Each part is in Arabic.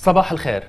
صباح الخير.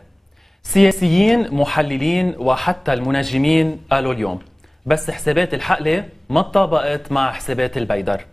سياسيين محللين وحتى المنجمين قالوا اليوم بس حسابات الحقلة ما تطابقت مع حسابات البيدر.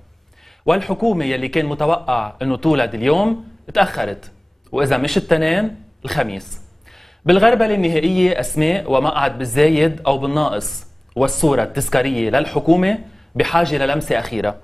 والحكومة يلي كان متوقع أنه تولد اليوم تأخرت وإذا مش التنين الخميس. بالغربلة النهائية أسماء ومقعد بالزايد أو بالناقص والصورة التذكارية للحكومة بحاجة للمسة أخيرة.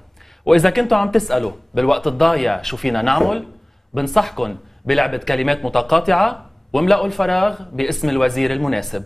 وإذا كنتوا عم تسألوا بالوقت الضايع شو فينا نعمل بنصحكم بلعبة كلمات متقاطعة واملأوا الفراغ باسم الوزير المناسب.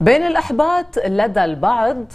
بين الإحباط لدى البعض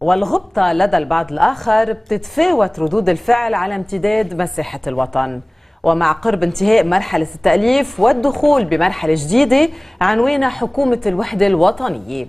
والغبطة لدى البعض الآخر بتتفاوت ردود الفعل على امتداد مساحة الوطن. ومع قرب انتهاء مرحلة التأليف والدخول بمرحلة جديدة عنوانها حكومة الوحدة الوطنية.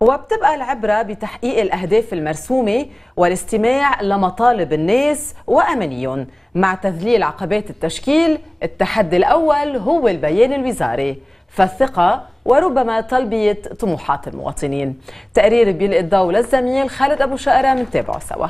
وبتبقى العبرة بتحقيق الأهداف المرسومة والاستماع لمطالب الناس وأمنيهم مع تذليل عقبات التشكيل. التحدي الأول هو البيان الوزاري فالثقة وربما تلبية طموحات المواطنين. تقرير بيلقي الضوء للزميل خالد أبو شقرة منتابعه سوا.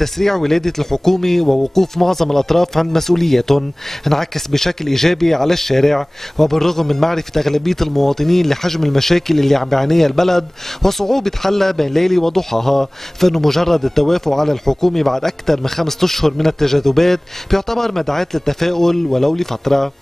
لتسريع ولادة الحكومة ووقوف معظم الأطراف عند مسؤولياتهم انعكس بشكل إيجابي على الشارع وبالرغم من معرفة أغلبية المواطنين لحجم المشاكل اللي عم بيعانيها البلد وصعوبة حلها بين ليلة وضحاها فإنه مجرد التوافق على الحكومة بعد أكثر من خمسة أشهر من التجاذبات بيعتبر مدعاة للتفاؤل ولو لفترة.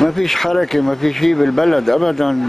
ما فيش حركة ما في شيء بالبلد أبدا.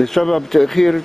بسبب تأخير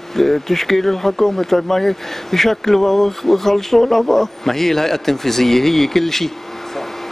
تشكيل الحكومة طيب ما يشكلوا ويخلصونا بقى. ما هي الهيئة التنفيذية هي كل شيء.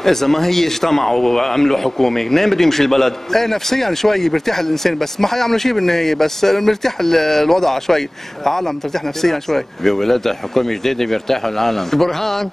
إذا ما هي اجتمعوا وعملوا حكومة منين بده يمشي البلد؟ إيه نفسيا شوي بيرتاح الإنسان بس ما حيعملوا شيء بالنهاية بس مرتاح الوضع شوي. العالم ترتاح نفسيا شوي. بولادة حكومة جديدة بيرتاحوا العالم. برهان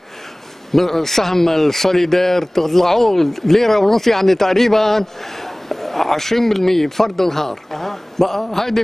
سهم السوليدير طلعوه ليرة ونص يعني تقريبا. 20% فرد نهار. بقى هيدي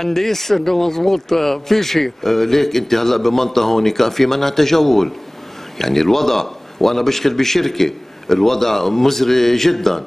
أنديس انه مضبوط في شيء. آه، ليك انت هلا بمنطقة هون كان في منع تجول. يعني الوضع وأنا بشتغل بشركة الوضع مزري جدا.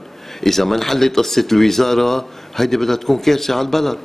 إذا ما انحلت قصة الوزارة هيدي بدها تكون كارثة على البلد.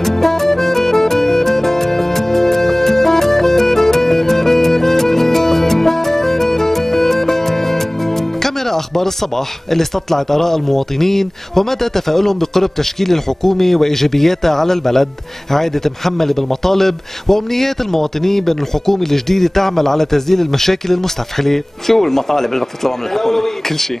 أخبار الصباح اللي استطلعت آراء المواطنين ومدى تفاؤلهم بقرب تشكيل الحكومة وإيجابياتها على البلد. عادة محملة بالمطالب وأمنيات المواطنين بأن الحكومة الجديدة تعمل على تسجيل المشاكل المستفحلة. شو المطالب اللي بدك تطلبها من الحكومة؟ كل شيء.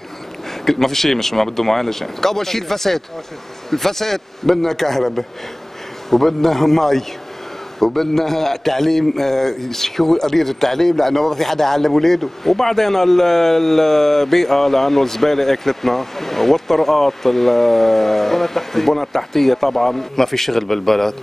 ما في شيء مش ما بده معالجة. اول شيء الفساد. الفساد. بدنا كهرباء. وبدنا مي. وبدنا تعليم آه، شو قضية التعليم؟ لأنه ما في حدا يعلم أولاده وبعدين ال- البيئة لأنه الزبالة أكلتنا. والطرقات ال- البنى التحتية. طبعا. ما في شغل بالبلد.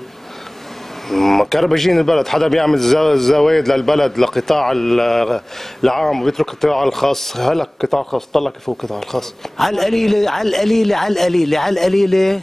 مكربجين البلد. حدا بيعمل زا- زوايد للبلد لقطاع ال- العام وبيترك القطاع الخاص. هلأ القطاع الخاص طلع كيف هو القطاع الخاص؟ على القليلة على القليلة على القليلة على القليلة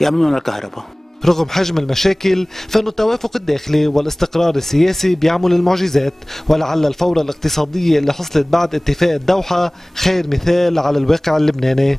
يعملوا لنا كهرباء رغم حجم المشاكل فإن التوافق الداخلي والاستقرار السياسي بيعمل المعجزات ولعل الفورة الاقتصادية اللي حصلت بعد اتفاق الدوحة خير مثال على الواقع اللبناني.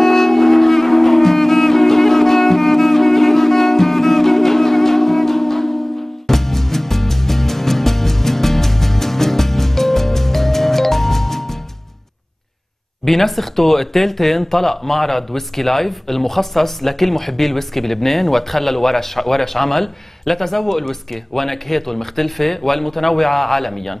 بنسخته الثالثة انطلق معرض Whisky Live المخصص لكل محبي الويسكي بلبنان وتخللوا ورش ورش عمل لتذوق الويسكي ونكهاته المختلفة والمتنوعة عالميا.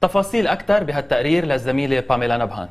تفاصيل أكثر بهالتقرير للزميلة باميلا نبهان.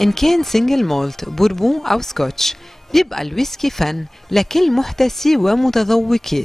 إن كان single malt bourbon أو سكوتش بيبقى الويسكي فن لكل محتسي ومتذوقي.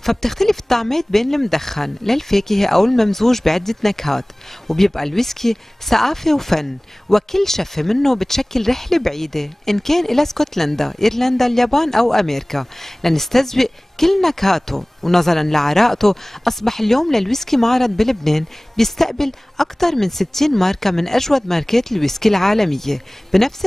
فبتختلف الطعمات بين المدخن للفاكهة أو الممزوج بعدة نكهات وبيبقى الويسكي ثقافة وفن وكل شفة منه بتشكل رحلة بعيدة إن كان إلى اسكتلندا، إيرلندا، اليابان أو أمريكا. لنستذوق كل نكهاته ونظرا لعراقته أصبح اليوم للويسكي معرض بلبنان بيستقبل أكثر من 60 ماركة من أجود ماركات الويسكي العالمية. بنفس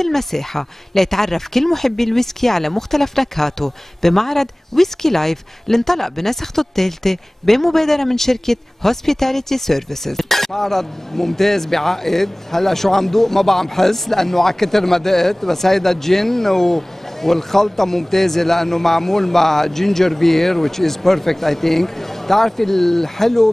المساحة ليتعرف كل محبي الويسكي على مختلف نكهاته بمعرض Whisky Live اللي انطلق بنسخته الثالثة بمبادرة من شركة Hospitality Services معرض ممتاز بعقد هلا شو عم دوق؟ ما بعم حس لأنه على كتر ما دقت بس هيدا الجن و والخلطة ممتازة لأنه معمول مع ginger beer which is perfect I think. بتعرفي الحلو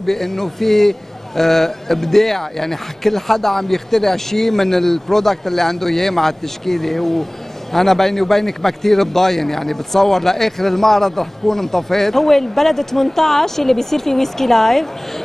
بأنه في آه، إبداع. يعني كل حدا عم يخترع شيء من ال product اللي عنده إياه مع التشكيلة. وأنا بيني وبينك ما كثير بضاين. يعني بتصور لآخر المعرض رح تكون انطفيت. هو البلد 18 اللي بيصير فيه ويسكي لايف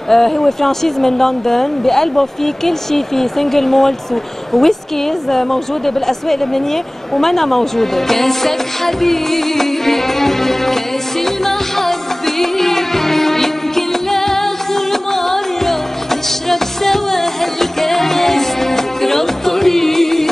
هو franchise من لندن. بقلبه في كل شيء في single malts و whiskies آه، موجودة بالأسواق اللبنانية ومنا موجودة. كاسك حبيبي كاس المحبة يمكن لآخر مرة نشرب سوا هالكاس بكرة الطريق.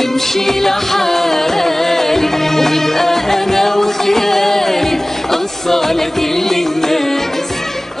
بمشي لحالي وببقى أنا وخيالي قصة لكل الناس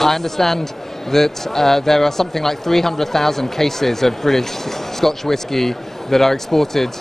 I understand that uh, there are something like 300,000 cases of British Scotch whisky that are exported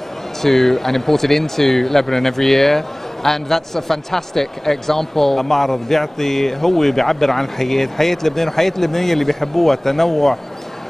to and imported into Lebanon every year. And that's a fantastic example. معرض بيعطي هو بيعبر عن الحياة حياة لبنان وحياة اللبنانية اللي بيحبوها التنوع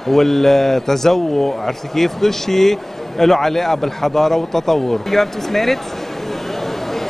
والتذوق عرفتي كيف كل شيء له علاقة بالحضارة والتطور You have to smell it.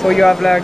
So you have like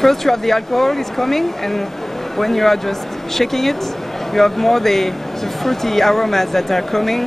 first you have the alcohol is coming, and when you are just shaking it, you have more the, the fruity aromas that are coming.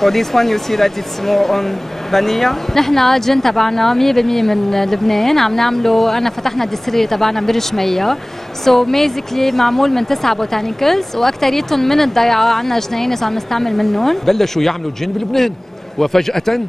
For this one, you see that it's more on vanilla. نحن الجن تبعنا 100% من لبنان. عم نعمله. أنا فتحنا ال distillery تبعنا برشميا so so basically معمول من تسعة botanicals واكثريتهم من الضيعة. عندنا جنينس عم نستعمل منهم. بلشوا يعملوا جن بلبنان. وفجأة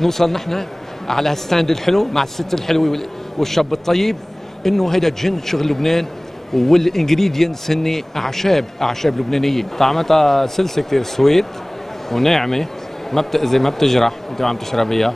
نوصل نحن على هال stand الحلو مع الست الحلوة والشاب الطيب. إنه هيدا الجن شغل لبنان وال ingredients هن اعشاب أعشاب لبنانية. طعمتها سلسة كثير sweet. وناعمة ما بتاذي ما بتجرح أنت عم تشربيها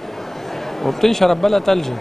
وبتنشرب بلا ثلجه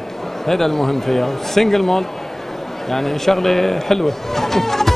هذا المهم فيها. single malt يعني شغلة حلوة.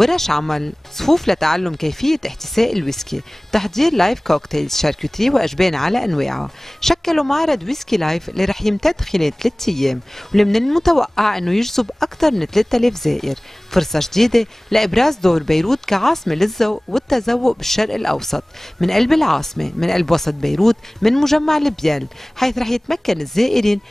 ورش عمل صفوف لتعلم كيفية احتساء الويسكي تحضير live cocktails charcuterie وأجبان على أنواعها شكلوا معرض Whisky Live اللي رح يمتد خلال ثلاثة أيام واللي من المتوقع أنه يجذب أكثر من 3000 زائر. فرصة جديدة لإبراز دور بيروت كعاصمة للذوق والتذوق بالشرق الأوسط من قلب العاصمة من قلب وسط بيروت من مجمع البيال حيث رح يتمكن الزائرين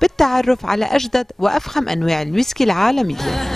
بالتعرف على أجدد وأفخم أنواع الويسكي العالمية.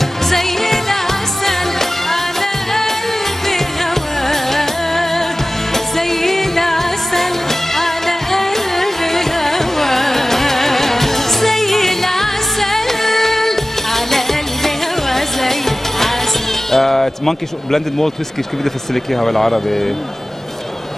عسل Monkey blended malt whisky كيف بدي افسر لك إياها بالعربي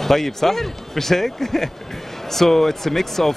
طيب صح؟ مش هيك؟ so it's mix of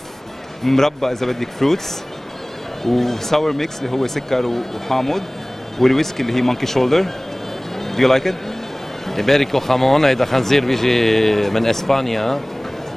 مربى إذا بدك fruits و sour mix اللي هو سكر وحامض والويسكي اللي هي Monkey Shoulder Do you like it? ibérico jamón هيدا خنزير بيجي من إسبانيا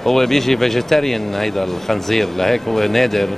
هو بيجي vegetarian هيدا الخنزير لهيك هو نادر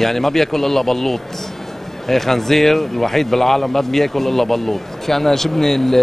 يعني ما بياكل إلا بلوط خنزير الوحيد بالعالم ما بياكل إلا بلوط. في عنا جبنة ال-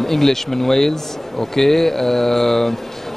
ال English من ويلز okay؟ آه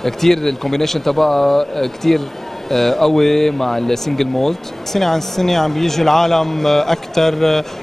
كثير ال combination تبعها كثير آه قوي مع ال single malt سنة عن سنة عم بيجي العالم أكثر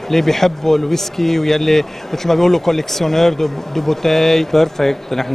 اللي بيحبوا الويسكي ويلي مثل ما بيقولوا collectionneurs de, de bouteilles perfect نحن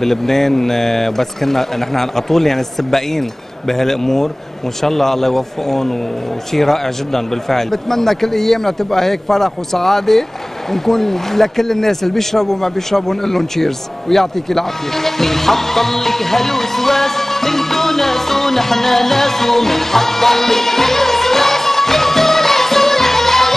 بلبنان آه، بس كنا نحن على طول يعني السباقين. بهالأمور وإن شاء الله الله يوفقهم وشيء رائع جدا بالفعل. بتمنى كل ايامنا تبقى هيك فرح وسعادة ونكون لكل الناس اللي بيشربوا وما بيشربوا نقول لهم تشيرز ويعطيك العافية. مين حط لك هالوسواس انتو ناس ونحن ناس ومين حط لك هالوسواس انتو ناس ونحن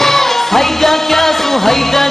ناس هيدا كاس وهيدا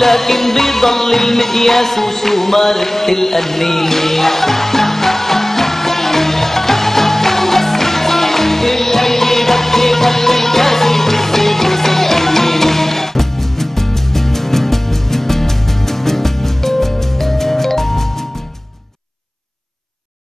لكن بيضل المقياس وشو ما رح تلقى النية